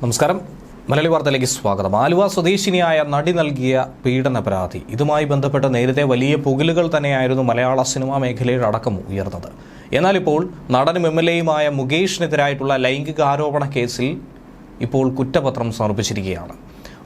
നമസ്കാരം. മലയാളി വാർത്തയിലേക്ക് സ്വാഗതം. ആലുവ സ്വദേശിനിയായ നടി നൽകിയ പീഡന പരാതി. ഇതുമായി ബന്ധപ്പെട്ട് നേരത്തെ വലിയ പുകിലുകൾ തന്നെയായിരുന്നു മലയാള സിനിമാ മേഖലയിൽ അടക്കം ഉയർന്നത്. എന്നാൽ ഇപ്പോൾ നടനും എം എൽ എയുമായ മുകേഷിനെതിരായിട്ടുള്ള ലൈംഗിക ആരോപണ കേസിൽ ഇപ്പോൾ കുറ്റപത്രം സമർപ്പിച്ചിരിക്കുകയാണ്.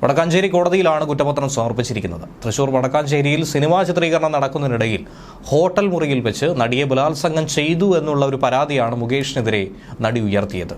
വടക്കാഞ്ചേരി കോടതിയിലാണ് കുറ്റപത്രം സമർപ്പിച്ചിരിക്കുന്നത്. തൃശൂർ വടക്കാഞ്ചേരിയിൽ സിനിമാ ചിത്രീകരണം നടക്കുന്നതിനിടയിൽ ഹോട്ടൽ മുറിയിൽ വെച്ച് നടിയെ ബലാത്സംഗം ചെയ്തു എന്നുള്ള ഒരു പരാതിയാണ് മുകേഷിനെതിരെ നടി ഉയർത്തിയത്.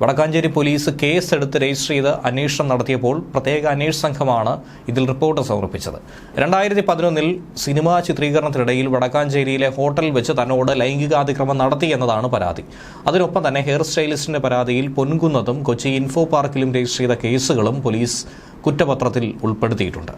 വടക്കാഞ്ചേരി പോലീസ് കേസ് എടുത്ത് രജിസ്റ്റർ ചെയ്ത് അന്വേഷണം നടത്തിയപ്പോൾ പ്രത്യേക അന്വേഷണ സംഘമാണ് ഇതിൽ റിപ്പോർട്ട് സമർപ്പിച്ചത്. രണ്ടായിരത്തി പതിനൊന്നിൽ സിനിമാ ചിത്രീകരണത്തിനിടയിൽ വടക്കാഞ്ചേരിയിലെ ഹോട്ടൽ വെച്ച് തന്നോട് ലൈംഗികാതിക്രമം നടത്തി എന്നതാണ് പരാതി. അതിനൊപ്പം തന്നെ ഹെയർ സ്റ്റൈലിസ്റ്റിന്റെ പരാതിയിൽ പൊൻകുന്നതും കൊച്ചി ഇൻഫോ പാർക്കിലും രജിസ്റ്റർ ചെയ്ത കേസുകളും പോലീസ് കുറ്റപത്രത്തിൽ ഉൾപ്പെടുത്തിയിട്ടുണ്ട്.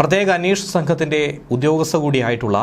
പ്രത്യേക അന്വേഷണ സംഘത്തിന്റെ ഉദ്യോഗസ്ഥ കൂടിയായിട്ടുള്ള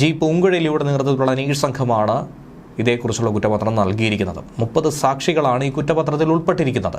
ജി പൂങ്കുഴലിയുടെ നേതൃത്വത്തിലുള്ള അന്വേഷണ സംഘമാണ് ഇതേക്കുറിച്ചുള്ള കുറ്റപത്രം നൽകിയിരിക്കുന്നത്. മുപ്പത് സാക്ഷികളാണ് ഈ കുറ്റപത്രത്തിൽ ഉൾപ്പെട്ടിരിക്കുന്നത്.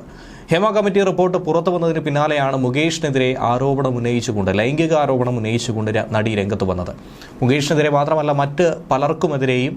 ഹേമ കമ്മിറ്റി റിപ്പോർട്ട് പുറത്തു വന്നതിന് പിന്നാലെയാണ് മുകേഷിനെതിരെ ആരോപണം ഉന്നയിച്ചുകൊണ്ട് ലൈംഗിക ആരോപണം ഉന്നയിച്ചുകൊണ്ട് നടി രംഗത്ത് വന്നത്. മുകേഷിനെതിരെ മാത്രമല്ല മറ്റ് പലർക്കുമെതിരെയും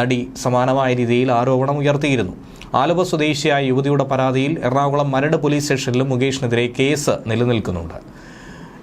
നടി സമാനമായ രീതിയിൽ ആരോപണം ഉയർത്തിയിരുന്നു. ആലുവ സ്വദേശിയായ യുവതിയുടെ പരാതിയിൽ എറണാകുളം മരട് പോലീസ് സ്റ്റേഷനിലും മുകേഷിനെതിരെ കേസ് നിലനിൽക്കുന്നുണ്ട്.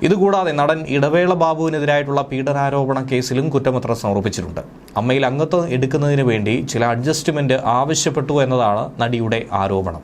ഇതുകൂടാതെ നടൻ ഇടവേള ബാബുവിനെതിരായിട്ടുള്ള പീഡനാരോപണ കേസിലും കുറ്റപത്രം സമർപ്പിച്ചിട്ടുണ്ട്. അമ്മയിൽ അംഗത്വം എടുക്കുന്നതിന് വേണ്ടി ചില അഡ്ജസ്റ്റ്മെന്റ് ആവശ്യപ്പെട്ടു എന്നതാണ് നടിയുടെ ആരോപണം.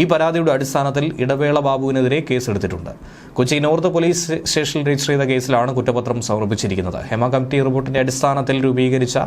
ഈ പരാതിയുടെ അടിസ്ഥാനത്തിൽ ഇടവേള ബാബുവിനെതിരെ കേസെടുത്തിട്ടുണ്ട്. കൊച്ചി നോർത്ത് പോലീസ് സ്റ്റേഷനിൽ രജിസ്റ്റർ ചെയ്ത കേസിലാണ് കുറ്റപത്രം സമർപ്പിച്ചിരിക്കുന്നത്. ഹെമ കമ്മിറ്റി റിപ്പോർട്ടിന്റെ അടിസ്ഥാനത്തിൽ രൂപീകരിച്ച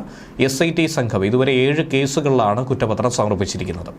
എസ് ഐ ടി സംഘം ഇതുവരെ ഏഴ് കേസുകളിലാണ് കുറ്റപത്രം സമർപ്പിച്ചിരിക്കുന്നത്.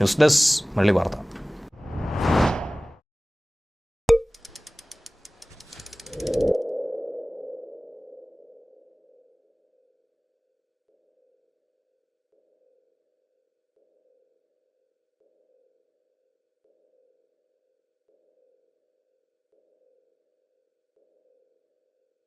ന്യൂസ് ഡെസ്ക് മള്ളി വാർത്ത.